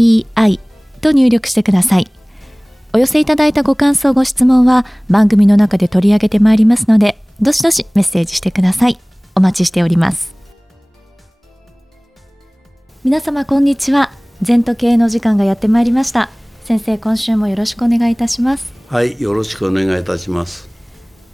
ZENTOKEIEI と入力してください。お寄せいただいたご感想、ご質問は番組の中で取り上げてまいりますので、どしどしメッセージしてください。お待ちしております。皆様こんにちは。全時計の時間がやってまいりました。先生、今週もよろしくお願いいたします。はい、よろしくお願いいたします。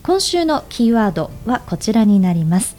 今週のキーワードはこちらになります。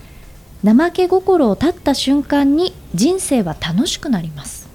怠け心を断った瞬間に人生は楽しくなります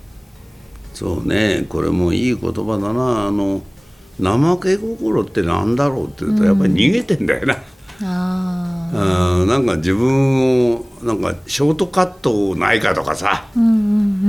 そうねこれもいい言葉だな。あの怠け心ってなんだろうって言うとやっぱり逃げてんだよな、うん、あなんか自分をなんかショートカットないかとかさ、うんうんう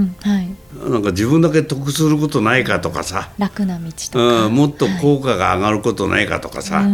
んはい、なんか自分だけ得することないかとかさ。楽な道とか、うん、もっと効果が上がることないかとかさ、はい、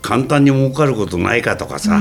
簡単に儲かることないかとかさ、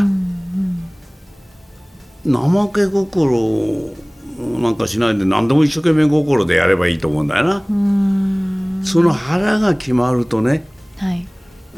うん。怠け心なんかしないで何でも一生懸命心でやればいいと思うんだよな。その腹が決まるとね、はい、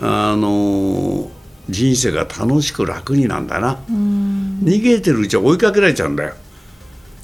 あの人生が楽しく楽になんだな。逃げてるうちは追いかけられちゃうんだよ。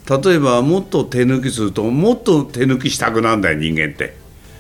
例えばもっと手抜きするともっと手抜きしたくなんだよ人間って、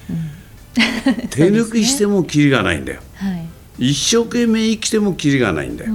うん、手抜きしてもキリがないんだよ、はい、一生懸命生きてもキリがないんだよ、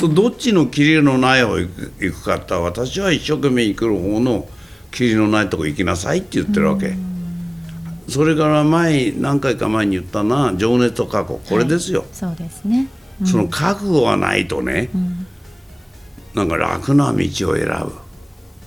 とどっちの霧のない方行くかって私は一生懸命行く方の霧のないとこ行きなさいって言ってるわけ。それから前何回か前に言ったな情熱と覚悟これですよ、はい、そうですね、うん、その覚悟がないとね、うん、なんか楽な道を選ぶ。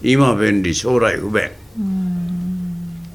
今便利将来不便。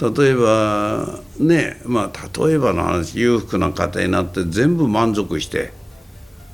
例えばねまあ例えばの話裕福な家庭になって全部満足して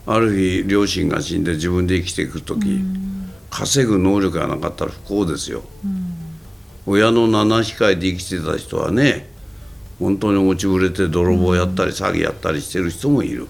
ある日両親が死んで自分で生きていく時、稼ぐ能力がなかったら不幸ですよ、親の七控えで生きてた人はね本当に落ちぶれて泥棒やったり詐欺やったりしてる人もいる、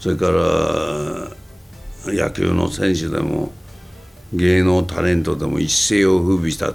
それから野球の選手でも芸能タレントでも一世を風靡した、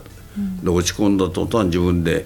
で落ち込んだ途端自分で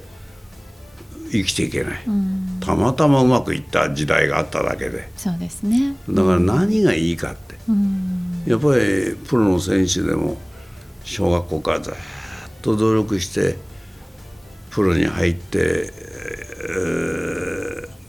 生きていけない、うん、たまたまうまくいった時代があっただけで。そうですね。だから何がいいかって、うん、やっぱりプロの選手でも小学校からずっと努力してプロに入って、え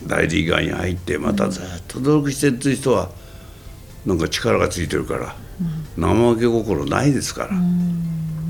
ー、大リーガーに入ってまたずっと努力してるっていう人はなんか力がついてるから、うん、怠け心ないですから、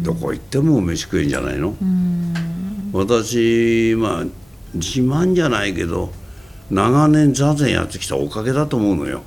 どこ行っても飯食えんじゃないの、私まあ自慢じゃないけど長年座禅やってきたおかげだと思うのよ。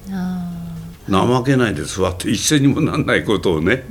怠けないで座って一銭にもなんないことをね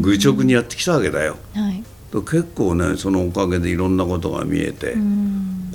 愚直にやってきたわけだよ、はい、結構ねそのおかげでいろんなことが見えて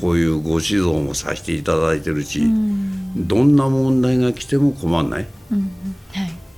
こういうご指導もさせていただいてるしどんな問題が来ても困んない、はい、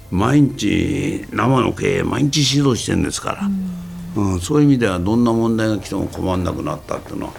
毎日生の経営毎日指導してるんですから、うん、そういう意味ではどんな問題が来ても困んなくなったっていうのは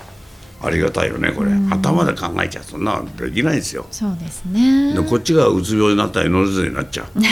ありがたいよねこれ、頭で考えちゃうそんなできないですよ。そうですね。でこっちがうつ病になったり乗れずになっちゃう。そう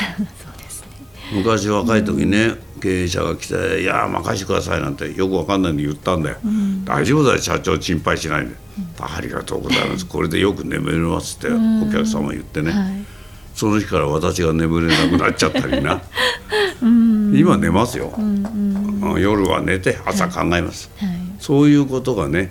ですね。昔若い時ね、経営者が来て「いや任してください」なんてよくわかんないのに言ったんだよ「うん、大丈夫だよ社長心配しないで」うん「ありがとうございます。これでよく眠れます」ってお客様言ってね、はい、その日から私が眠れなくなっちゃったりな。今寝ますよ、うんうん、夜は寝て朝考えます、はいはい、そういうことがね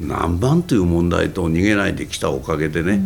何番という問題と逃げないできたおかげでね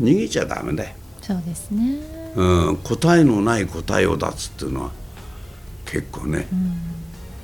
逃げちゃダメだよ。そうですね、うん、答えのない答えを出すっていうのは結構ね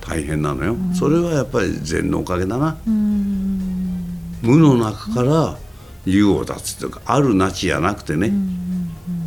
大変なのよ。それはやっぱり禅のおかげだな。無の中から有を出すっていうかあるなしじゃなくてね。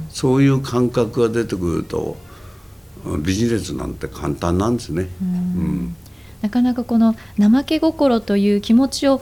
そういう感覚が出てくるとビジネスなんて簡単なんですね。うん。なかなかこの怠け心という気持ちを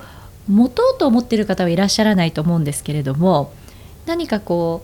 持とうと思っている方はいらっしゃらないと思うんですけれども何かこ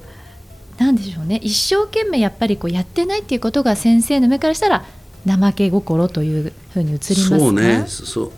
うなんでしょうね。一生懸命やっぱりこうやってないっていうことが先生の目からしたら怠け心というふうに映りますか？そうね。そう。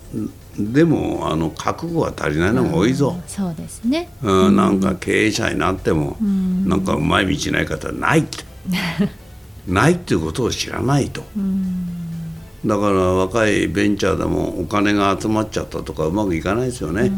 でもあの覚悟が足りないのが多いぞ、うん。そうですね。うん。なんか経営者になっても、なんかうまい道ない方はない。っ てないっていうことを知らないと、だから若いベンチャーでもお金が集まっちゃったとかうまくいかないですよね、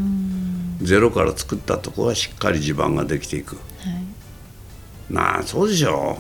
ゼロから作ったとこはしっかり地盤ができていく。はい。なあそうでしょ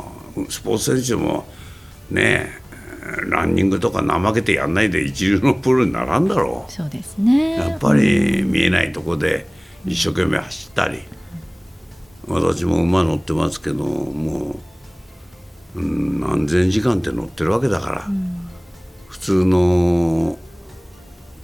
スポーツ選手もねえランニングとか怠けてやんないで一流のプロにならんだろう。そうですね。やっぱり見えないとこで一生懸命走ったり。私も馬乗ってますけどもう、うん、何千時間って乗ってるわけだから、普通の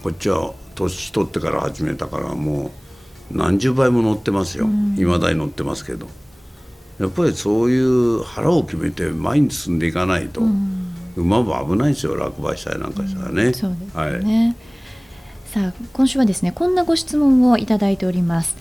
こっちは年取ってから始めたからもう何十倍も乗ってますよ。いま、だに乗ってますけど。やっぱりそういう腹を決めて前に進んでいかないと、馬も危ないですよ。落馬したりなんかしたらね。そうですはい。ね、さあ今週はですねこんなご質問をいただいております、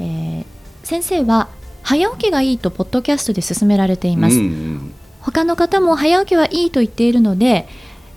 えー先生は早起きがいいとポッドキャストで勧められています、うんうん。他の方も早起きはいいと言っているので、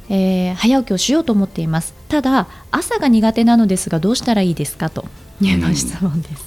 えー早起きをしようと思っています。ただ朝が苦手なのですがどうしたらいいですかと。いうご質問です、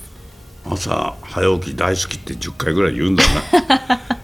朝早起き大好きって10回ぐらい言うんだ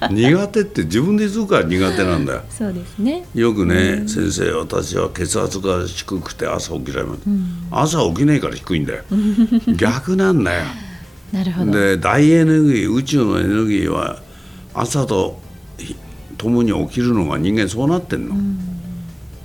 な。苦手って自分で言うから苦手なんだよ。そうですね。よくね、先生私は血圧が低くて朝起きられます、朝起きないから低いんだよ。逆なんだよ。なるほど。で大エネルギー宇宙のエネルギーは朝とひ共に起きるのが人間そうなってんの、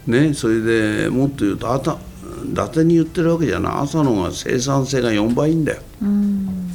ねそれでもっと言うとあた伊達に言ってるわけじゃない。朝の方が生産性が4倍いいんだよ。うん。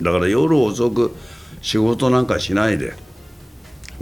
だから夜遅く仕事なんかしないで。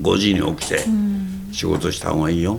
5時に起きて仕事した方がいいよ、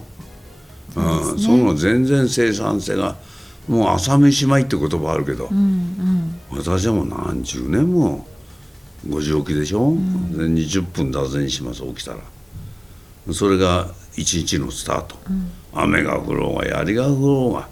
うん。その全然生産性がもう朝飯前って言葉あるけど、私はもう何十年も5時起きでしょ、で20分脱線します起きたら。それが一日のスタート、雨が降ろうが槍が降ろうが。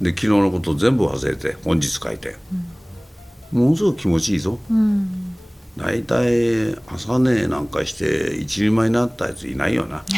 で昨日のこと全部忘れて本日書いて、ものすごく気持ちいいぞ、うん大体朝寝なんかして一人前になったやついないよな、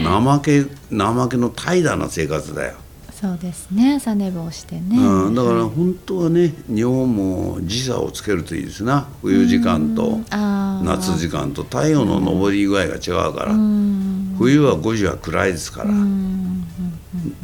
うん、怠け怠けの怠惰な生活だよ、そうですね。朝寝坊してね、うん、だから本当はね日本も時差をつけるといいですな。冬時間と夏時間と。太陽の昇り具合が違うから、うん。冬は5時は暗いですから、うん。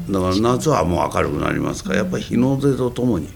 だから夏はもう明るくなりますからやっぱり日の出とともに。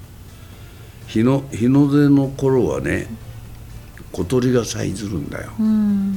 日の日の出の頃はね小鳥がさえずるんだよ。うん。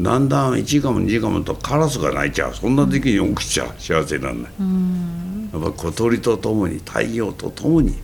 だんだん1時間も2時間もとカラスが鳴いちゃう。そんな時に起きちゃう。幸せなんだようんやっぱ小鳥とともに太陽とともに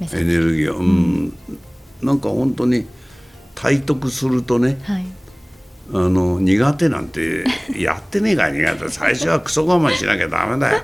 エネルギーを。うん。なんか本当に体得するとねはい。あの苦手なんてやってねえから苦手。最初はクソ我慢しなきゃダメだよ。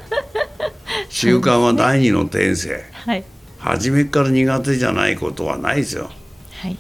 習慣は第二の転生はい。初めっから苦手じゃないことはないですよ。はい。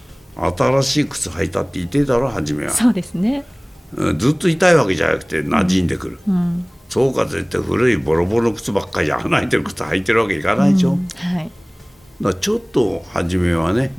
新しい靴履いたって痛いだろ初めは。そうですね。うんずっと痛いわけじゃなくて馴染んでくる、うんそうかといって古いボロボロの靴ばっかりじゃ穴開いてる靴履いてるわけいかないでしょ、うんだはい。からちょっと初めはね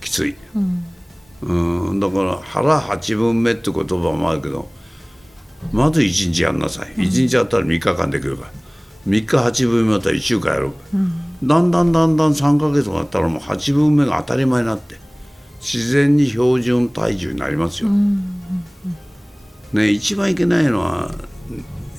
きつい、うん。うん、だから腹八分目って言葉もあるけどまず1日やんなさい。1日やったら3日間できるから。3日八分目だったら1週間やる、だんだんだんだん3ヶ月になったらもう8分目が当たり前になって自然に標準体重になりますよ、ね、一番いけないのは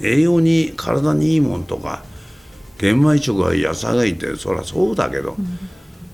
栄養に体にいいもんとか玄米食がいい野菜がいいってそりゃそうだけど、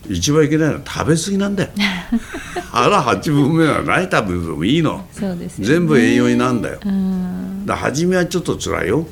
一番いけないのは食べ過ぎなんだよ。腹八分目は何食べてもいいの。そうですよね。全部栄養になんだよ。うん。だ初めはちょっと辛いよ、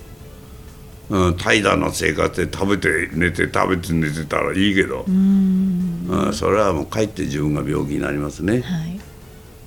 うん、怠惰な生活で食べて寝て食べて寝てたらいいけど、うん。うん、それはもうかえって自分が病気になりますね、はい。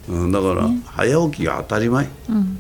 うん、だから早起きが当たり前、うん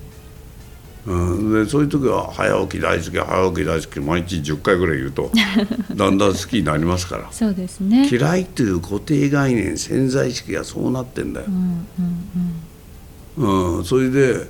うん、でそういう時は早起き大好き早起き大好き毎日10回ぐらい言うと だんだん好きになりますから。そうですね。嫌いという固定概念潜在意識がそうなってんだよ。う、んうんうん、それで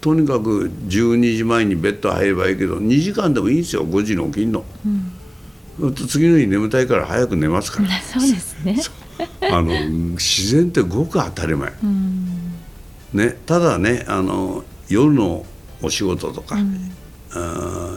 とにかく12時前にベッド入ればいいけど2時間でもいいんですよ。5時に起きんの、うん、次の日眠たいから早く寝ますかうんら。そうですね。あの自然ってごく当たり前、うん。ね、ただねあの夜のお仕事とか、うん。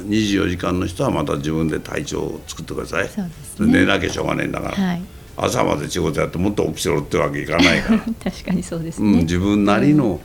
24時間の人はまた自分で体調を作ってください。そうですね。寝なきゃしょうがねえんだから、はい。朝まで仕事やってもっと起きてろってわけいかないから、確かにそうですうん、ね、自分なりの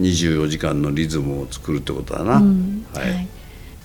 24時間のリズムを作るってことだな、うん。ははい。い、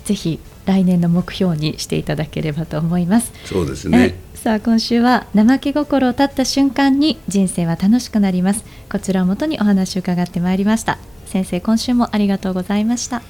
ぜひ来年の目標にしていただければと思います。そうですはいね、さあ今週は怠け心を立った瞬間に人生は楽しくなります。こちらをもとにお話を伺ってまいりました先生今週もありがとうございました。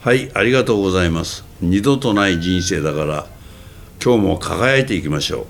はいありがとうございます。二度とない人生だから今日も輝いていきましょう。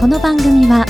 この番組は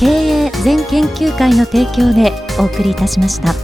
経営全研究会の提供でお送りいたしました。